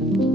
Bye.